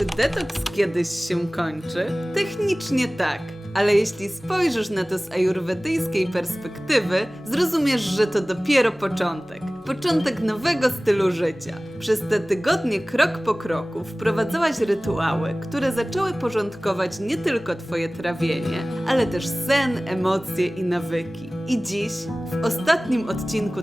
Czy detoks kiedyś się kończy? Technicznie tak. Ale jeśli spojrzysz na to z ajurwedyjskiej perspektywy, zrozumiesz, że to dopiero początek. Początek nowego stylu życia. Przez te tygodnie krok po kroku wprowadzałaś rytuały, które zaczęły porządkować nie tylko Twoje trawienie, ale też sen, emocje i nawyki. I dziś, w ostatnim odcinku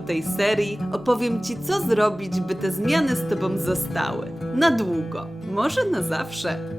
tej serii, opowiem Ci, co zrobić, by te zmiany z Tobą zostały. Na długo, może na zawsze.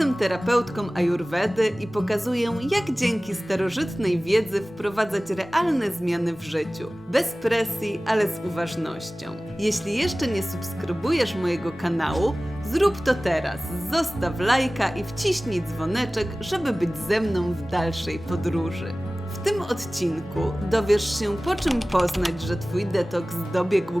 Terapeutką ajurwedy i pokazuję, jak dzięki starożytnej wiedzy wprowadzać realne zmiany w życiu. Bez presji, ale z uważnością. Jeśli jeszcze nie subskrybujesz mojego kanału, zrób to teraz. Zostaw lajka i wciśnij dzwoneczek, żeby być ze mną w dalszej podróży. W tym odcinku dowiesz się, po czym poznać, że Twój detoks dobiegł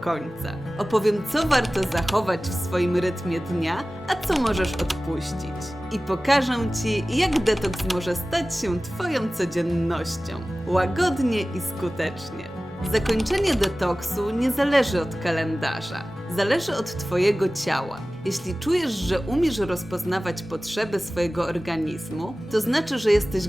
końca. Opowiem, co warto zachować w swoim rytmie dnia, a co możesz odpuścić. I pokażę Ci, jak detoks może stać się Twoją codziennością. Łagodnie i skutecznie. Zakończenie detoksu nie zależy od kalendarza. Zależy od Twojego ciała. Jeśli czujesz, że umiesz rozpoznawać potrzeby swojego organizmu, to znaczy, że jesteś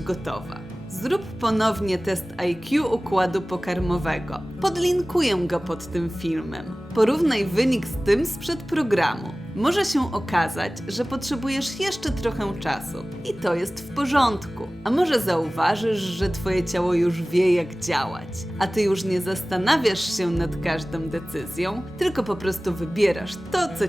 gotowa. Zrób ponownie test IQ układu pokarmowego. Podlinkuję go pod tym filmem. Porównaj wynik z tym sprzed programu. Może się okazać, że potrzebujesz jeszcze trochę czasu i to jest w porządku. A może zauważysz, że Twoje ciało już wie, jak działać, a Ty już nie zastanawiasz się nad każdą decyzją, tylko po prostu wybierasz to, co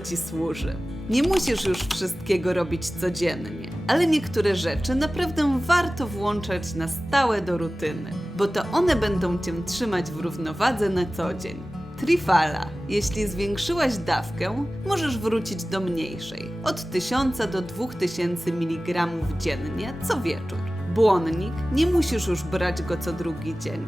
Ci służy. Nie musisz już wszystkiego robić codziennie, ale niektóre rzeczy naprawdę warto włączać na stałe do rutyny, bo to one będą Cię trzymać w równowadze na co dzień. Trifala. Jeśli zwiększyłaś dawkę, możesz wrócić do mniejszej, od 1000 do 2000 mg dziennie co wieczór. Błonnik nie musisz już brać go co drugi dzień.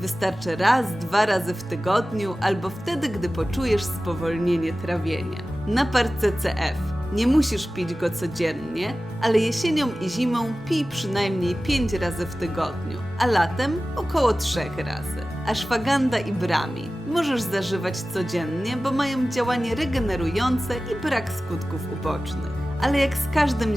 Wystarczy raz, dwa razy w tygodniu albo wtedy, gdy poczujesz spowolnienie trawienia. Napar CCF. Nie musisz pić go codziennie, ale jesienią i zimą pij przynajmniej 5 razy w tygodniu, a latem około 3 razy. Ashwagandha i brahmi możesz zażywać codziennie, bo mają działanie regenerujące i brak skutków ubocznych. Ale jak z każdym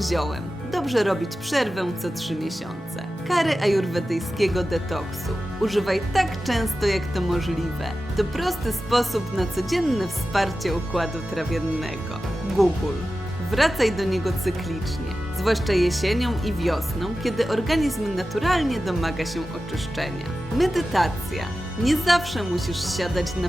ziołem, dobrze robić przerwę co 3 miesiące. Kary ajurwedyjskiego detoksu. Używaj tak często jak to możliwe. To prosty sposób na codzienne wsparcie układu trawiennego. Google. Wracaj do niego cyklicznie, zwłaszcza jesienią i wiosną, kiedy organizm naturalnie domaga się oczyszczenia. Medytacja. Nie zawsze musisz siadać na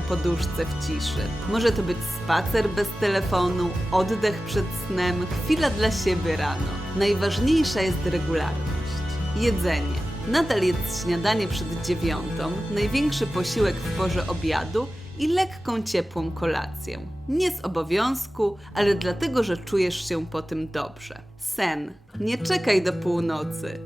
poduszce w ciszy. Może to być spacer bez telefonu, oddech przed snem, chwila dla siebie rano. Najważniejsza jest regularność. Jedzenie. Nadal jedz śniadanie przed dziewiątą, największy posiłek w porze obiadu i lekką ciepłą kolację. Nie z obowiązku, ale dlatego, że czujesz się po tym dobrze. Sen. Nie czekaj do północy.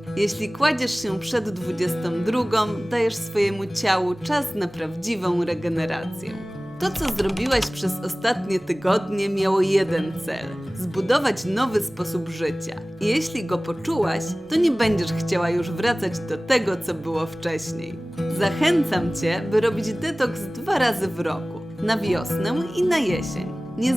Jeśli kładziesz się przed 22, dajesz swojemu ciału czas na prawdziwą regenerację. To, co zrobiłaś przez ostatnie tygodnie, miało jeden cel zbudować nowy sposób życia. I jeśli go poczułaś, to nie będziesz chciała już wracać do tego, co było wcześniej. Zachęcam Cię, by robić detoks dwa razy w roku na wiosnę i na jesień. Nie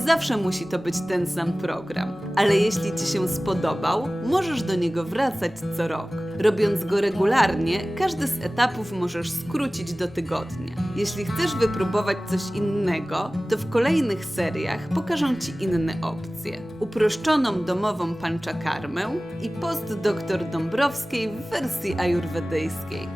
zawsze musi to być ten sam program, ale jeśli Ci się spodobał, możesz do niego wracać co rok. Robiąc go regularnie, każdy z etapów możesz skrócić do tygodnia. Jeśli chcesz wypróbować coś innego, to w kolejnych seriach pokażę Ci inne opcje. Uproszczoną domową panczakarmę i post dr Dąbrowskiej w wersji ajurwedyjskiej.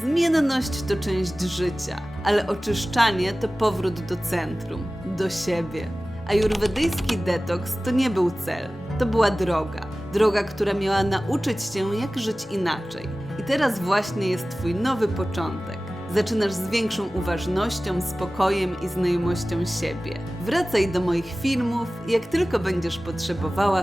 Zmienność to część życia, ale oczyszczanie to powrót do centrum, do siebie. Ajurwedyjski detoks to nie był cel, to była droga. Droga, która miała nauczyć cię, jak żyć inaczej. I teraz właśnie jest Twój nowy początek. Zaczynasz z większą uważnością, spokojem i znajomością siebie. Wracaj do moich filmów, jak tylko będziesz potrzebowała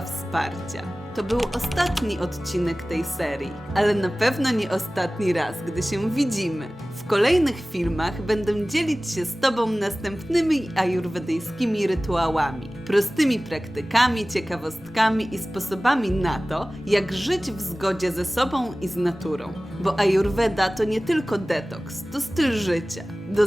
wsparcia. To był ostatni odcinek tej serii, ale na pewno nie ostatni raz, gdy się widzimy. W kolejnych filmach będę dzielić się z Tobą następnymi ajurwedyjskimi rytuałami, prostymi praktykami, ciekawostkami i sposobami na to, jak żyć w zgodzie ze sobą i z naturą. Bo ajurweda to nie tylko detoks, to styl życia. Do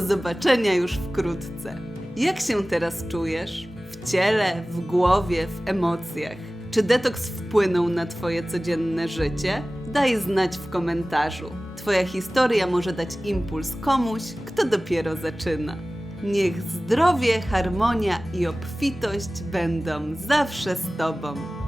zobaczenia już wkrótce. Jak się teraz czujesz? W ciele, w głowie, w emocjach? Czy detoks wpłynął na Twoje codzienne życie? Daj znać w komentarzu. Twoja historia może dać impuls komuś, kto dopiero zaczyna. Niech zdrowie, harmonia i obfitość będą zawsze z Tobą.